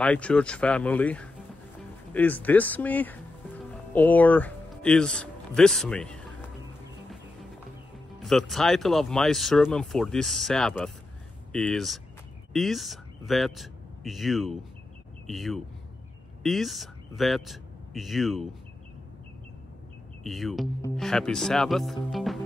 Hi church family. Is this me or is this me? The title of my sermon for this Sabbath is Is That You? You. Is that you? You. Happy Sabbath.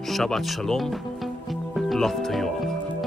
Shabbat Shalom. Love to you all.